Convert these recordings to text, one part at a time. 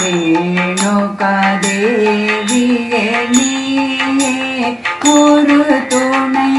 ரேணுகதேவியே நீயே ஒரு துணை.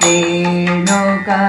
ரேணுகதேவியே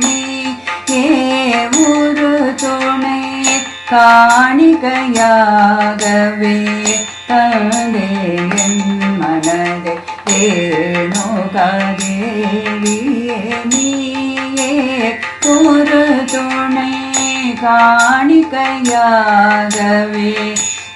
நீயே ஒரு துணை. காணிக்கையாகவே தந்தே என் மனதை. ரேணுகதேவியே நீயே ஒரு துணை காணிக்கையாகவே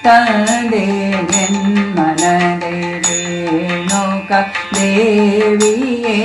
தந்தேன் மனதே நோக்க தேவியே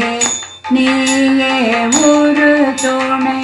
நீயே ஒரு துணை.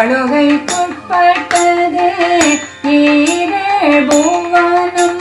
ஆளுகைக்குட்பட்டதே ஈரே புவனம்.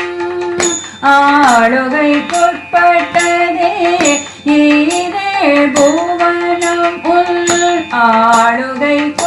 ஆளுகைக்குட்பட்டதே ஈரே புவனம். உள் ஆளுகைக்குட்பட்டதே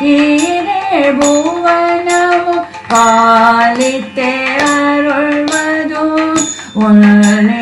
ஈரே புவனம். பாலித்தே அருள்வதும் உன்னிரு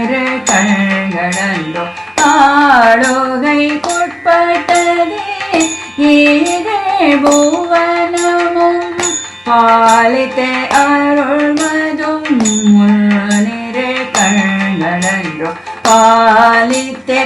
பாலித்தே அருள்வதும் உன்னிரு கண்களந்தோ பாலித்தே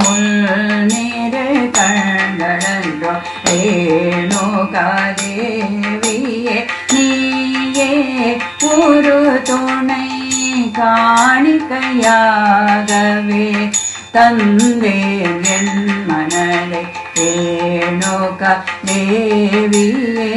முன்னிரே கண்களன்றோ. ஏனோ காதேவியே நீயே ஒரு துணை காணிக்கையாகவே தந்தேன் என் மனதை. ரேணுக தேவியே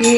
மாதவனை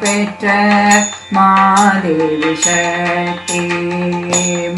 பெற்ற மாதேவி சக்தி.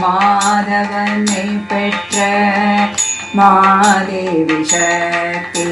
மாதவனை பெற்ற மாதேவி சக்தி.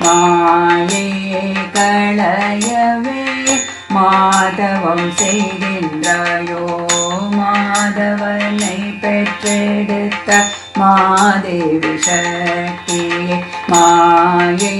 மாயே களைய மாதவம் செய்கின்றாயோ? மாதவனை பெற்றெடுத்த மாதேவி சக்தி மாயை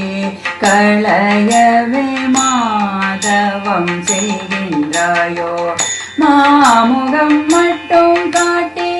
களையவே மாதவம் செய்கின்றாயோ? மாமுகம் மட்டும் காட்டி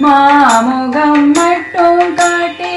மாமுகம் மட்டும் காட்டி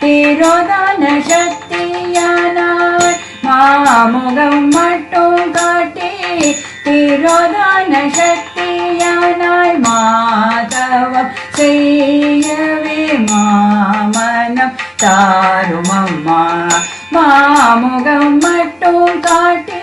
திரோதான சக்தி மாமுகம் மட்டும் காட்டி திரோதான சக்தியானாய் மாதவம் செய்யவே மாமனம் தாருமம்மா. மாமுகம் மட்டும் காட்டி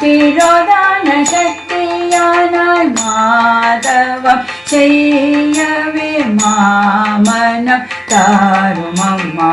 திரோதான சக்தியானாய் மாதவம் செய்யவே மாமனம் தாருமம்மா.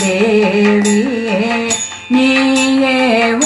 தேவியே நீயே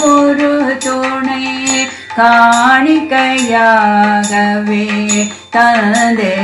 ஒரு துணை காணிக்கையாகவே தந்தே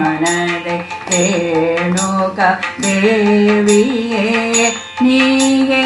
மனதை தேனோக தேவியே நீயே